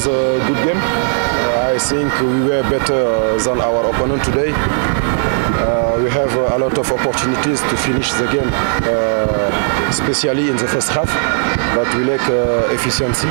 was a good game. Uh, I think we were better uh, than our opponent today. Uh, we have uh, a lot of opportunities to finish the game, uh, especially in the first half, but we lack efficiency.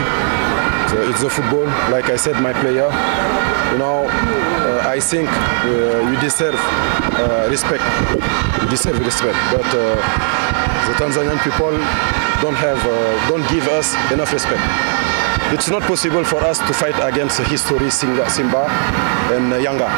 So it's the football. Like I said, my player, you know, I think we deserve respect. We deserve respect, but the Tanzanian people don't have, don't give us enough respect. It's not possible for us to fight against history Simba and uh, Yanga,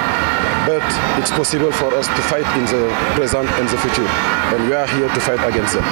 but it's possible for us to fight in the present and the future, and we are here to fight against them.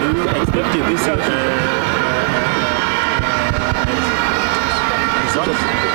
Do you expect this uh, uh?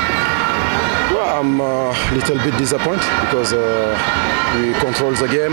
I'm a little bit disappointed because uh, we control the game,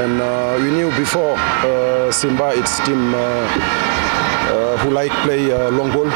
and uh, we knew before uh, Simba, it's team uh, uh, who like play uh, long ball,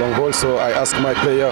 long ball. So I asked my player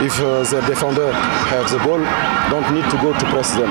if uh, the defender have the ball, don't need to go to press them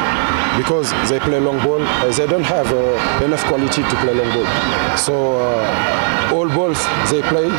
because they play long ball. Uh, they don't have uh, enough quality to play long ball. So uh, all balls they play,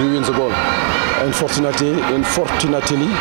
we win the ball. Unfortunately, unfortunately,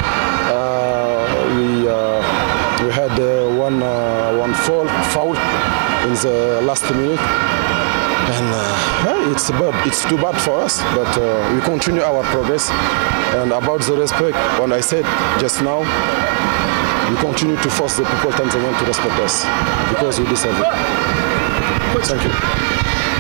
foul foul in the last minute, and uh, well, it's bad. It's too bad for us, but uh, we continue our progress. And about the respect, when I said just now, we continue to force the people Tanzanian to respect us because we deserve it. Thank you.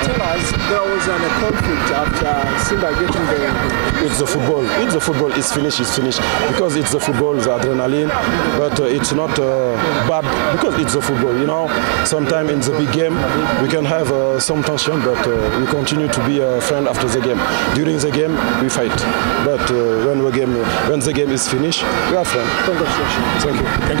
Tell us, there was an, a conflict after Simba getting the. It's the football. It's the football. It's finished. It's finished because it's the football, the adrenaline. But uh, it's not uh, bad because it's the football. You know, sometimes in the big game we can have uh, some tension, but uh, we continue to be a friend after the game. During the game we fight, but uh, when the game when the game is finished, we are friends. Congratulations. Thank you. Thank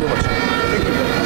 you much.